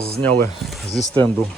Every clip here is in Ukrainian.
Зняли зі стенду.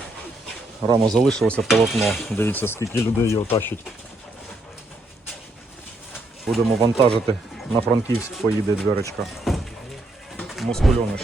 Рама залишилося полотно. Дивіться, скільки людей його тащить. Будемо вантажити. На Франківськ поїде дверочка. Мускульониш.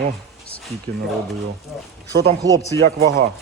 О, скільки народу його. Що там, хлопці, як вага?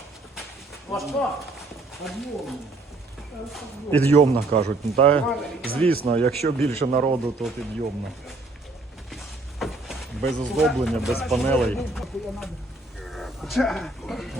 Підйомна кажуть. Ну, Та, звісно, якщо більше народу, то підйомна. Без оздоблення, без панелей.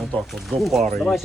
Отак от, до пари.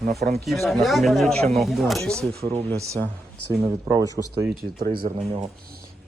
На Франківськ, на Хмельниччину. Далі сейфи робляться. Цей на відправочку стоїть і трейзер на нього.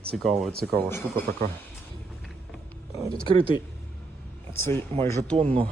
Цікава, цікава штука така. Відкритий цей майже тонну.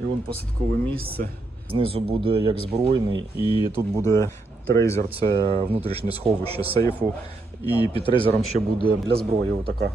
І вон посадкове місце. Знизу буде як збройний, і тут буде трейзер, це внутрішнє сховище сейфу. І під трейзером ще буде для зброї отака.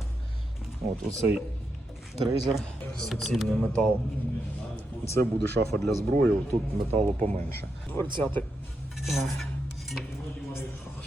От оцей трейзер, суцільний метал. Це буде шафа для зброї, тут металу поменше. Дверцяти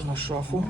на, шафу.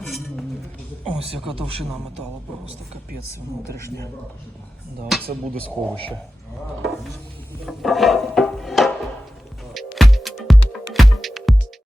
Ось яка товщина металу, просто капець внутрішня. Да, це буде сховище.